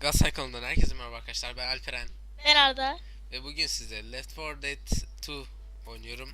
Galatasaray kanalından herkese merhaba arkadaşlar. Ben Alperen Ben Arda. ve bugün size Left 4 Dead 2 oynuyorum.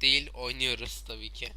Değil oynuyoruz tabii ki.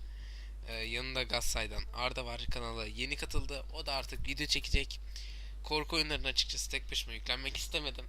Ee, yanında Galatasaray'dan Arda var kanala yeni katıldı. O da artık video çekecek. Korku oyunlarına açıkçası tek başıma yüklenmek istemedim.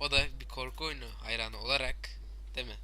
O da bir korku oyunu hayranı olarak değil mi?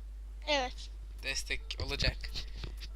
Evet. destek olacak.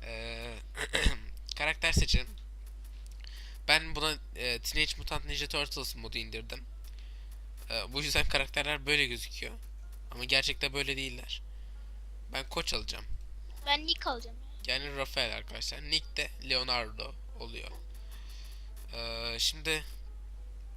Ee, karakter seçin. Ben buna e, Teenage Mutant Ninja Turtles modu indirdim. Ee, bu yüzden karakterler böyle gözüküyor. Ama gerçekte böyle değiller. Ben koç alacağım. Ben Nick alacağım. ya. Yani Rafael arkadaşlar. Nick de Leonardo oluyor. Ee, şimdi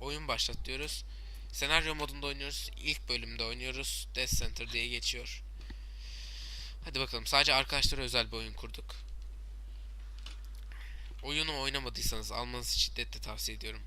oyun başlat diyoruz. Senaryo modunda oynuyoruz. İlk bölümde oynuyoruz. Death Center diye geçiyor. Hadi bakalım. Sadece arkadaşlara özel bir oyun kurduk. Oyunu oynamadıysanız almanızı şiddetle tavsiye ediyorum.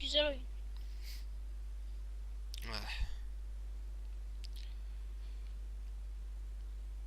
Güzel oyun. Ah.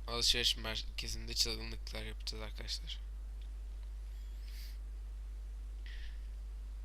Alışveriş merkezinde çılgınlıklar yapacağız arkadaşlar.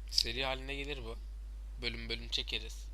Seri haline gelir bu. Bölüm bölüm çekeriz.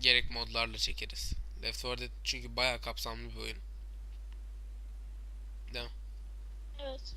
Gerek modlarla çekeriz. Left 4 Dead çünkü bayağı kapsamlı bir oyun. Değil mi? Evet.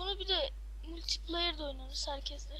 Bunu bir de multiplayer de oynarız herkesle.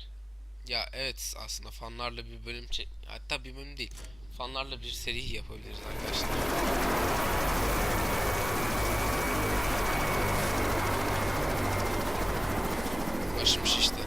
Ya evet aslında fanlarla bir bölüm çek... Hatta bir bölüm değil. Fanlarla bir seri yapabiliriz arkadaşlar. Başmış işte.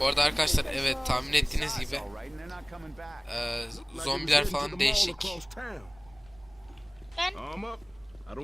Bu arada arkadaşlar evet tahmin ettiğiniz gibi e, zombiler falan değişik. Ben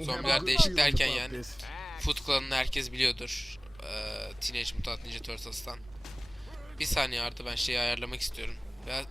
Zombiler değişik derken yani Foot Clan'ını herkes biliyordur. E, Teenage Mutant Ninja Turtles'tan. Bir saniye artı ben şeyi ayarlamak istiyorum. Veya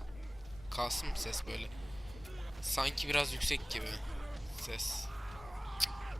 kalsın ses böyle? Sanki biraz yüksek gibi. Ses.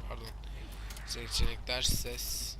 Pardon. Seçenekler ses.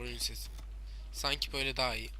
Oyun sesi. Sanki böyle daha iyi.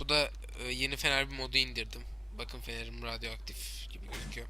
Bu da e, yeni fener bir modu indirdim. Bakın fenerim radyoaktif gibi gözüküyor.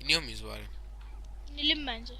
İniyor muyuz bari? inelim bence.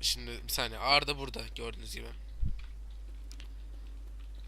Şimdi bir saniye. Arda burada gördüğünüz gibi.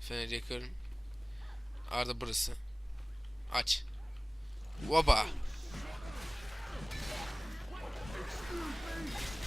Feneri yakıyorum. Arda burası. Aç. Oba.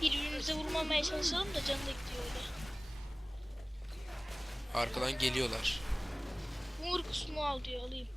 Birbirimize vurmamaya çalışalım da canı da gidiyor öyle. Arkadan geliyorlar. Umur kusumu al diyor alayım.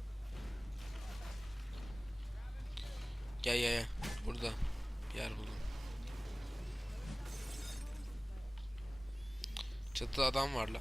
Gel gel gel. Burada. Bir yer buldum. Çatıda adam var la.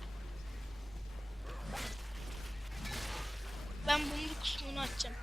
Ben bunun kusumunu açacağım.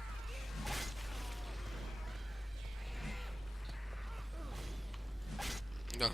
Ya.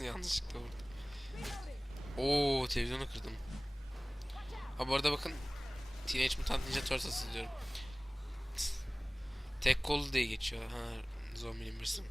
Yanlışlıkla vurdum. Oo televizyonu kırdım. Ha bu arada bakın. Teenage Mutant Ninja Turtles diyorum. Tek kolu diye geçiyor. Ha zombinin birisi.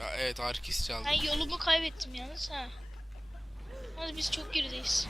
Ya evet ağrı kesici aldım. Ben yolumu kaybettim yalnız ha. Hadi biz çok gerideyiz.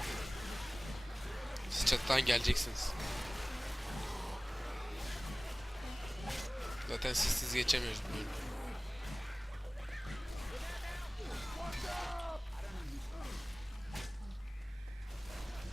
Siz çatıdan geleceksiniz. Zaten sizsiz geçemiyoruz bu bölümü.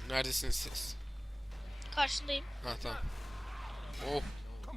Neredesiniz siz? Karşındayım. Ha tamam. Oh.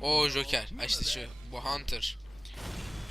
O Joker. Ha işte şu. Bu Hunter.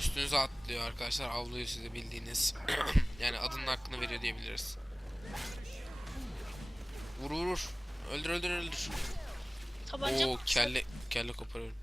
Üstünüze atlıyor arkadaşlar. Avlıyor sizi bildiğiniz. yani adının hakkını veriyor diyebiliriz. Vur vur vur. Öldür öldür öldür. Tabancam Oo kelle kelle koparıyorum.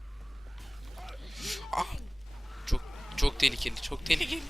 Ah. Çok çok tehlikeli. Çok tehlikeli.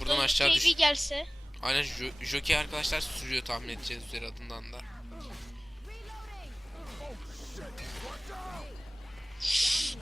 Buradan aşağı düş. gelse. Aynen jo- Jockey arkadaşlar sürüyor tahmin edeceğiniz üzere adından da.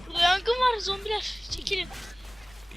Burada yangın var zombiler. Çekilin.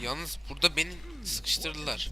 Yalnız burada beni sıkıştırdılar.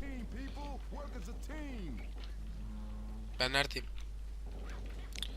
Ben neredeyim?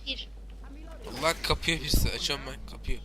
Gir. Allah kapıyor birisi. Açıyorum ben. Kapıyor.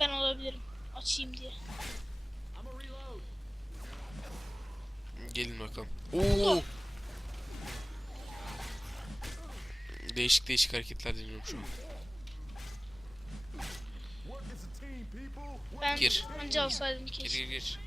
Ben olabilirim. Açayım diye. Gelin bakalım. Oo. Değişik değişik hareketler deniyorum şu an. Ben Gir. önce alsaydım keşke. gir gir.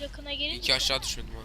Yakına İyi gelince ki aşağı düşmedim ha.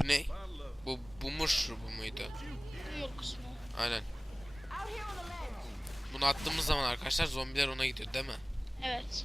Bu ne? Bu bumur şurubu muydu? Yumruk kısmı. Aynen. Bunu attığımız zaman arkadaşlar zombiler ona gidiyor değil mi? Evet.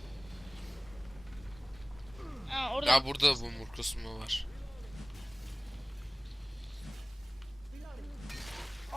Ha, orada Ya burada da bumur kısmı var.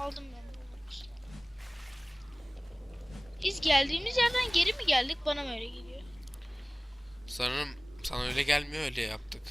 Aldım ben. Biz geldiğimiz yerden geri mi geldik? Bana mı öyle geliyor? Sanırım sana öyle gelmiyor öyle yaptık.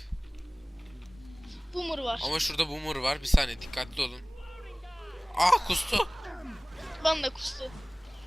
Boomer var. Ama şurada bumur var. Bir saniye dikkatli olun. Aa kustu. Bana da kustu.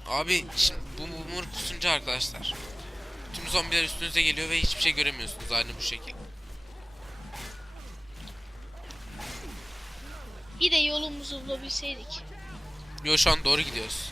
Abi şimdi bu bumur kusunca arkadaşlar. Tüm zombiler üstünüze geliyor ve hiçbir şey göremiyorsunuz aynı bu şekil. Bir de yolumuzu bulabilseydik. Yo şu an doğru gidiyoruz.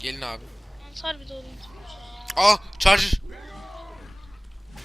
Gelin abi. Yalnız harbi doğru gidiyoruz. Aa charger.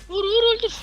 Vur vur öldür.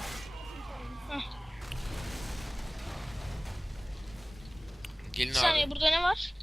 Gelin Bir saniye abi. burada ne var?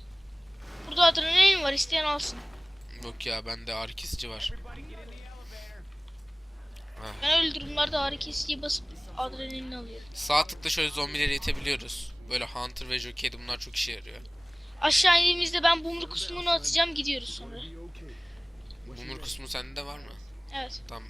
Burada adrenalin var isteyen alsın. Yok ya bende ağrı kesici var. Ben ağrı kesiciyi basıp adrenalin alıyorum. Sağ tıkla şöyle zombileri itebiliyoruz. Böyle Hunter ve Jockey'de bunlar çok işe yarıyor. Aşağı indiğimizde ben bumruk kısmını atacağım gidiyoruz sonra. Bumur kısmı sende var mı? Evet. Tamam.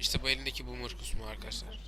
İşte bu elindeki bumur kısmı arkadaşlar.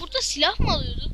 Burada silah mı alıyorduk?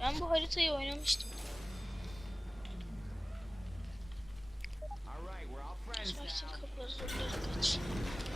Ben bu haritayı oynamıştım.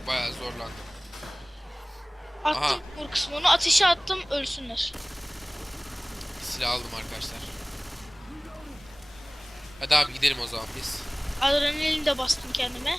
Bayağı zorlandım. Attım Aha. vur kısmını ateşe attım ölsünler. Silah aldım arkadaşlar. Hadi abi gidelim o zaman biz. Adrenalin de bastım kendime.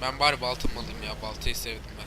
Ben bari baltamı alayım ya. Baltayı sevdim ben.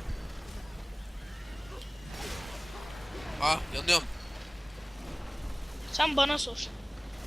Ah yanıyorum. Sen bana sor.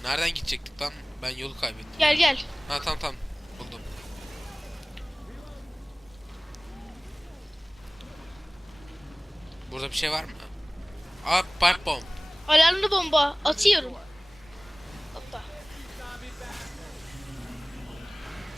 Nereden gidecektik lan? Ben yolu kaybettim. Gel gel. Ha tamam tamam. Buldum. Burada bir şey var mı? Aa pipe bomb. Alarmlı bomba atıyorum. Hoppa.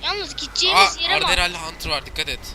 Yalnız Aa gideceğimiz yere Arda bak. herhalde Hunter var dikkat et.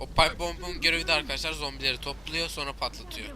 O pipe bomb'un görevi de arkadaşlar zombileri topluyor sonra patlatıyor.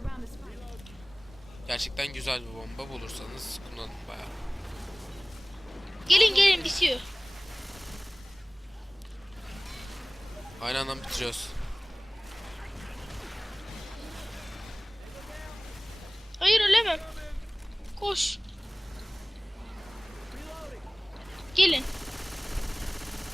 Gerçekten güzel bir bomba bulursanız kullanın bayağı. Gelin gelin bitiyor. Aynı anda bitiriyoruz. Hayır ölemem. Koş. Gelin.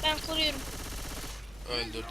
Ben koruyorum. Öldürdüm.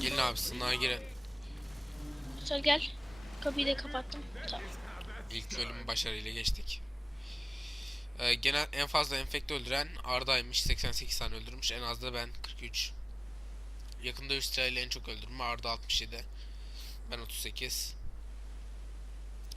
Gelin abi sınava girin. Güzel gel. Kapıyı da kapattım. Tamam. İlk bölümü başarıyla geçtik. Ee, genel en fazla enfekte öldüren Arda'ymış 88 tane öldürmüş. En az da ben 43. Yakında üst sırayla en çok öldürme Arda 67. Ben 38.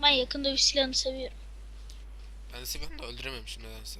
Ben yakında bir silahını seviyorum. Ben de seviyorum da öldürememişim nedense.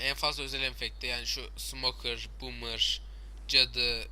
En fazla özel enfekte yani şu Smoker, Boomer, Cadı e,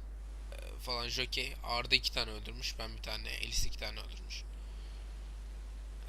falan Jockey Arda iki tane öldürmüş. Ben bir tane, Elis iki tane öldürmüş.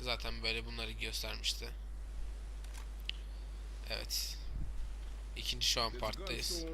Zaten böyle bunları göstermişti. Evet. İkinci şu an parttayız.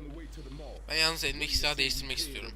Ben yalnız elimdeki silahı değiştirmek istiyorum.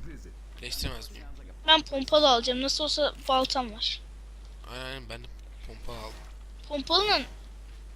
Değiştiremez miyim? Ben pompalı alacağım. Nasıl olsa baltam var. Aynen aynen ben de pompa aldım. Pompalının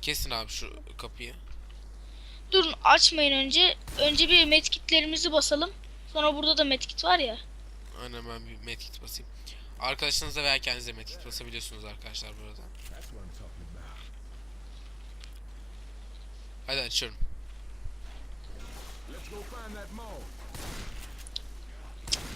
Kesin abi şu kapıyı. durun açmayın önce. Önce bir medkitlerimizi basalım. Sonra burada da medkit var ya. Aynen ben bir medkit basayım. Arkadaşınıza veya kendinize medkit basabiliyorsunuz arkadaşlar burada. Hadi açıyorum.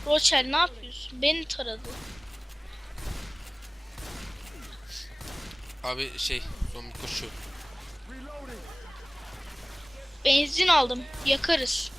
Roçel ne yapıyorsun? Beni taradı. Abi şey zombi koşuyor. Benzin aldım. Yakarız.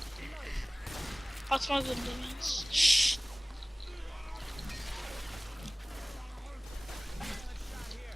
Atmak zorundayım yalnız.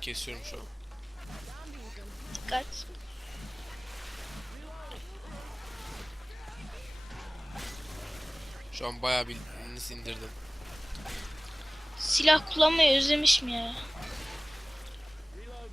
Kesiyorum şu an. Dikkat. Şu an bayağı bildiğiniz indirdim. Silah kullanmayı özlemişim ya.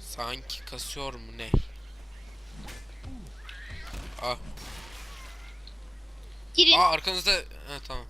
Sanki kasıyor mu ne? Aa, Girin. aa arkanızda. Ha, tamam.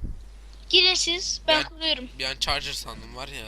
Girin siz. Ben Ben- kuruyorum. Bir an charger sandım var ya.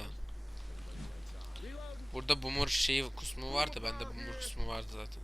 Burada boomer şeyi kusmu vardı. Bende boomer kusmu vardı zaten.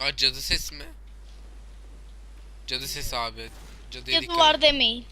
Aa cadı sesi mi? Cadı sesi abi. Cadıya Yapı dikkat var demeyin.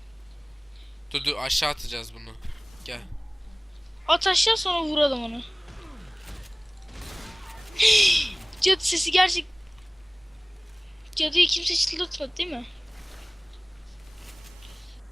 Dur dur aşağı atacağız bunu. Gel. At aşağı sonra vuralım onu. Cadı sesi gerçek. Cadıyı kimse çıldırtmadı değil mi?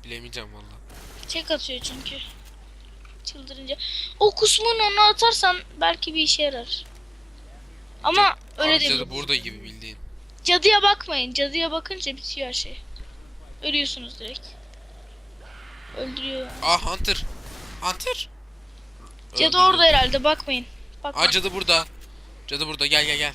Bilemeyeceğim valla. Çek atıyor çünkü. Çıldırınca. O kusmun onu atarsan belki bir işe yarar. Ama öyle Abi değil. cadı burada gibi bildiğin. Cadıya bakmayın. Cadıya bakınca bitiyor her şey. Ölüyorsunuz direkt. Öldürüyor yani. Aa Hunter. Hunter. Cadı Öldürdü. orada herhalde bakmayın. Bakmayın. Aa cadı burada. Cadı burada gel gel gel.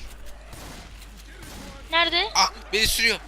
Nerede? Ah beni sürüyor.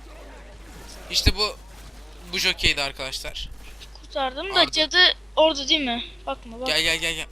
İşte bu bu jokeydi arkadaşlar. Kurtardım da Arda. cadı orada değil mi? Bakma bak. Gel gel gel gel.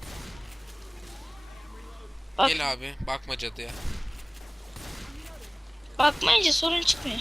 bak. Gel abi bakma cadıya. Bakmayınca sorun çıkmıyor.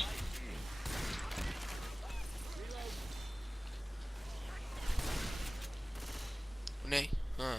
Bu ne? Ha.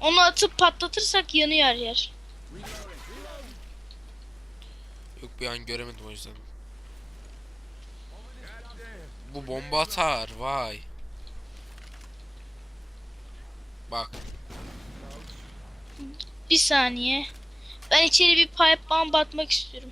Onu atıp patlatırsak yanıyor her yer. Yok bir an göremedim o yüzden. Bu bomba atar vay. Bak Bir saniye. Ben içeri bir pipe bomb atmak istiyorum.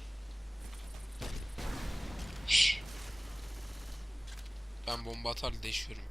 Ben bomba atarla değişiyorum.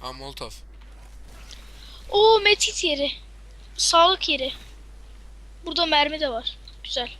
Ha Molotov. Oo metit yeri. Sağlık yeri. Burada mermi de var. Güzel.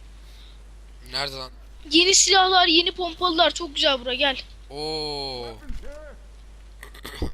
Nerede lan? Yeni silahlar, yeni pompalılar. Çok güzel bura gel. Oo.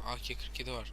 AK-47 var.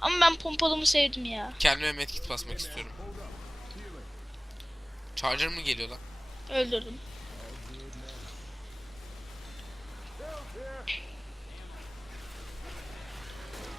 Ama ben pompalımı sevdim ya. Kendime medkit basmak istiyorum. Charger mı geliyor lan? Öldürdüm.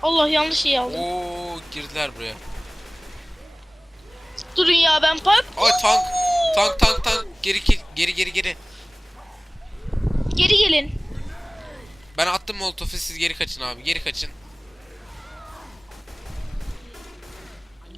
Allah yanlış şey aldım. Oo girdiler buraya. Durun ya ben pipe. Ay tank. Tank tank tank. Geri geri geri geri geri. Gelin. Ben attım molotofu siz geri kaçın abi. Geri kaçın.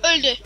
Öldü.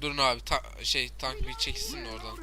Durun abi. Ta şey tank bir çekilsin oradan.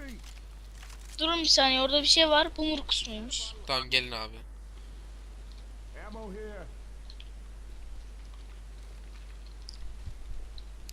Durun bir saniye orada bir şey var. Bu murkus muymuş? Tamam gelin abi.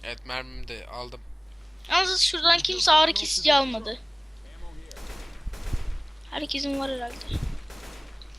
Evet mermimi de aldım. Yalnız şuradan kimse ağrı kesici almadı. Herkesin var herhalde.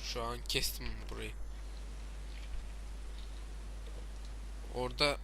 Şu an kestim burayı. Orada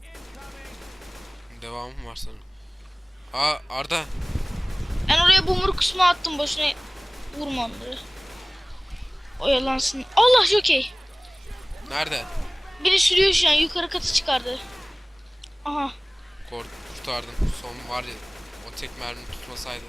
devamım var sanırım. Aa Arda Ben oraya bu murkusmu attım boşuna vurma onları. Oyalansın. Allah jokey. Nerede? Biri sürüyor şu an yukarı katı çıkardı. Aha. Kurtardım. Son var ya o tek mermi tutmasaydı.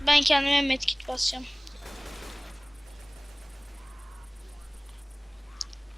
Ben kendime medkit basacağım.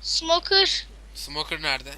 Smoker. Smoker nerede?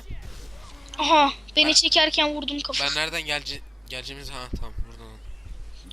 Aha. Beni Ben- çekerken vurdum kafasına. Ben nereden gelce geleceğimiz ha tamam buradan.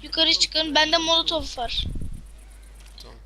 Yukarı çıkın. Bende molotof var. Tamam.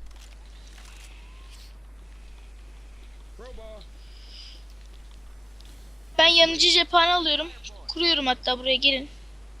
Ben yanıcı cephane alıyorum. Kuruyorum hatta buraya gelin.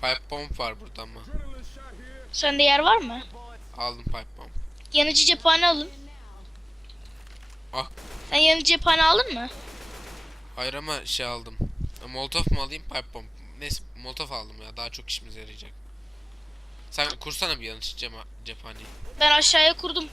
Pipe bomb var burada ama. Sende yer var mı? Aldım pipe bomb. Yanıcı cephane alın. Ah. Sen yanıcı cephane aldın mı? Hayır ama şey aldım. Molotov mu alayım pipe bomb? Neyse molotov aldım ya daha çok işimize yarayacak. Sen kursana bir yanlış cema cephaneyi. Ben aşağıya kurdum.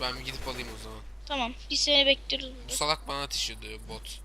Ben bir gidip alayım o zaman. Tamam. Bir sene bekliyoruz Bu burada. salak bana ateş ediyor bot.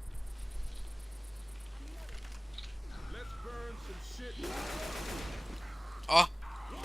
Ah!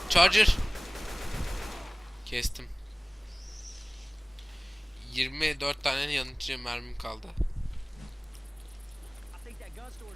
Charger! Kestim. 24 tane yanıcı mermim kaldı.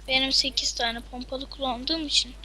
Benim 8 tane pompalı kullandığım için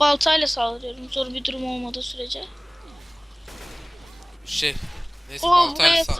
baltayla saldırıyorum. Zor bir durum olmadığı sürece. Şey, neyse Oh, baltayla, sal-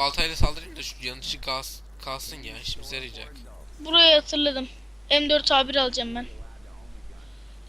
baltayla saldırayım da şu yanıcı kals kalsın ya işimize yarayacak. Burayı hatırladım. M4 A1 alacağım ben.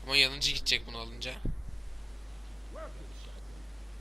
Ama yanıcı gidecek bunu alınca.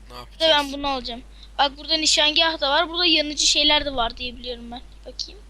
Ne yapacağız? ben bunu alacağım. Bak burada nişangah da var. Burada yanıcı şeyler de var diye biliyorum ben. Bakayım.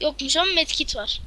Yokmuş ama medkit var.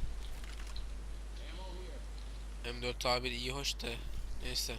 M4 tabiri iyi hoş da. Neyse.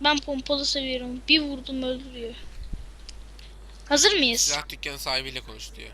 Ben pompalı seviyorum. Bir vurdum öldürüyor. Hazır mıyız? Silah dükkanı sahibiyle konuş diyor.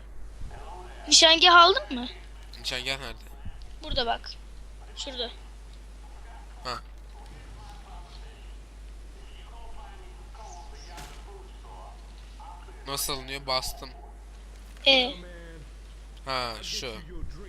Nişangah aldın mı? Nişangah nerede? Burada bak. Şurada. Ha. Nasıl alınıyor? Bastım. E, Ha şu.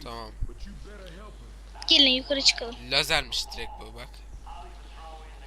Tamam. gelin yukarı çıkalım. Lazermiş direkt bu bak.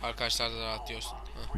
Arkadaşlar da rahat diyorsun. Ha,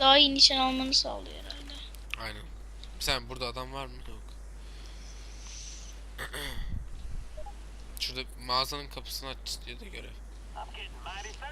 Daha iyi nişan almanı sağlıyor herhalde. aynen. Sen burada adam var mı? Yok. Şurada mağazanın kapısını aç diyor da görev.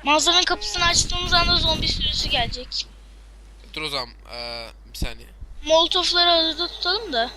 Mağazanın kapısını açtığımız anda zombi sürüsü gelecek. Dur o zaman eee, bir saniye. Molotofları hazırda tutalım da.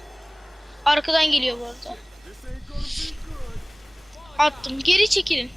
Arkadan geliyor bu arada. Attım. Geri çekilin.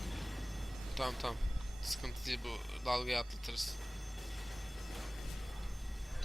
Tamam tamam. Sıkıntı değil bu dalgayı atlatırız.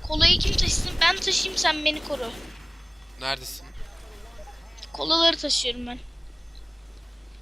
Kolayı kim taşısın? Ben taşıyayım sen beni koru. Neredesin? Kolaları taşıyorum ben.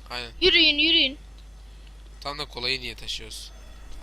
Aynen. Yürüyün yürüyün. Tam da kolayı niye taşıyoruz?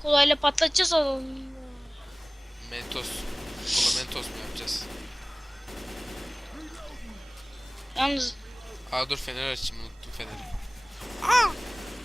Kolayla patlatacağız adamı. Mentos. Kola mentos mu yapacağız? Yalnız Aa dur fener açayım unuttum feneri. Aa!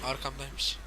Arkamdaymış.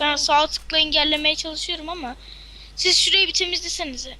Ben sağ tıkla engellemeye çalışıyorum ama siz şurayı bir temizlesenize.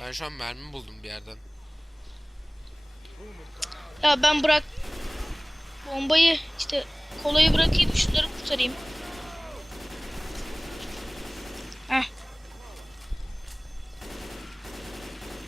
Ben şu an mermi buldum bir yerden. Ya ben bırak bombayı işte kolayı bırakayım şunları kurtarayım. Heh.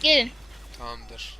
Gelin. Tamamdır.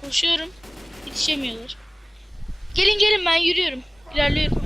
Koşuyorum. Yetişemiyorlar. Gelin gelin ben yürüyorum. İlerliyorum.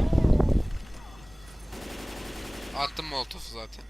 Attım molotofu zaten.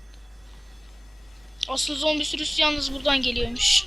Asıl zombi sürüsü yalnız buradan geliyormuş.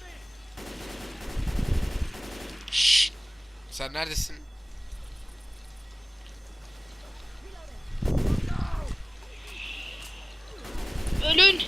Sen neredesin? Ölün.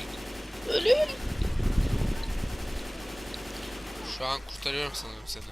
Ölün. Şu an kurtarıyorum sanırım seni.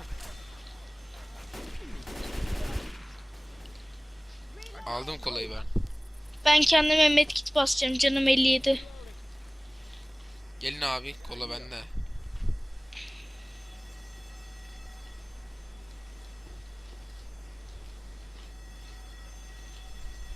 Aldım kolayı ben. Ben kendime medkit basacağım. Canım 57. Gelin abi kola bende.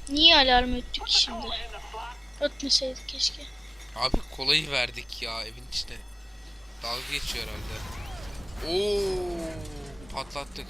Niye alarm öttük şimdi? Ötmeseydik keşke. Abi kolayı verdik ya evin içine. Dalga geçiyor herhalde. Oo patlattık.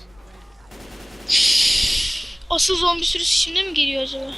Asıl zombi sürüsü şimdi mi geliyor acaba?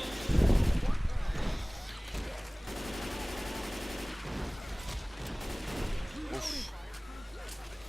Of.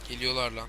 Geliyorlar lan.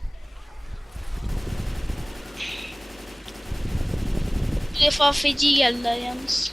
Bu defa feci geldiler yalnız.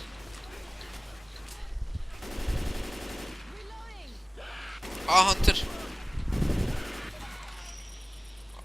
Aa Hunter.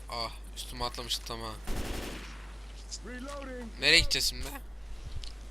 Ah üstüme atlamıştı tamam. Nereye gideceğiz şimdi?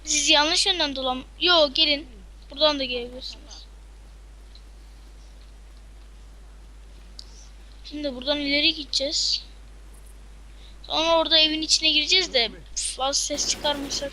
Siz yanlış yönden dolan. Yo gelin. Buradan da gelebilirsiniz. Şimdi buradan ileri gideceğiz. Sonra orada evin içine gireceğiz de fazla ses çıkarmasak.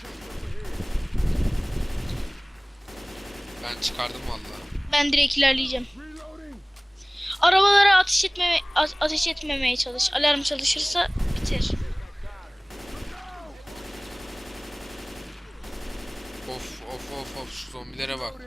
Ben çıkardım vallahi. Ben direkt ilerleyeceğim. Arabalara ateş etmeme ateş etmemeye çalış. Alarm çalışırsa biter. Of of of of şu zombilere bak.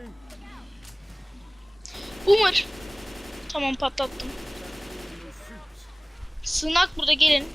Boomer. Tamam patlattım. Sığınak burada gelin.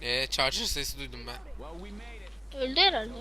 Ee charger sesi duydum ben. Öldü herhalde.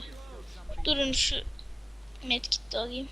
Durun şu medkit de alayım.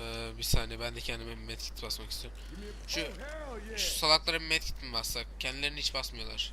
Ee, bir saniye ben de kendime bir medkit basmak istiyorum. Şu şu salaklara bir medkit mi bassak? Kendilerini hiç basmıyorlar.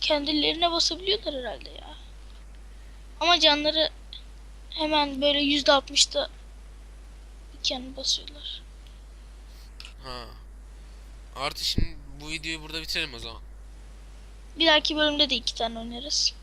Kendilerine basabiliyorlar herhalde ya. Ama canları hemen böyle yüzde altmışta iken basıyorlar. Ha. Artı şimdi bu videoyu burada bitirelim o zaman. Bir dahaki bölümde de iki tane oynarız.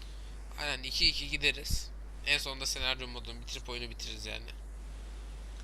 Aynen 2-2 gideriz. En sonunda senaryo modunu bitirip oyunu bitiririz yani.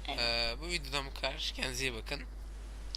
Evet. Ee, bu videodan bu kadar. Kendinize iyi bakın.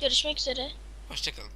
Görüşmek üzere. Hoşçakalın.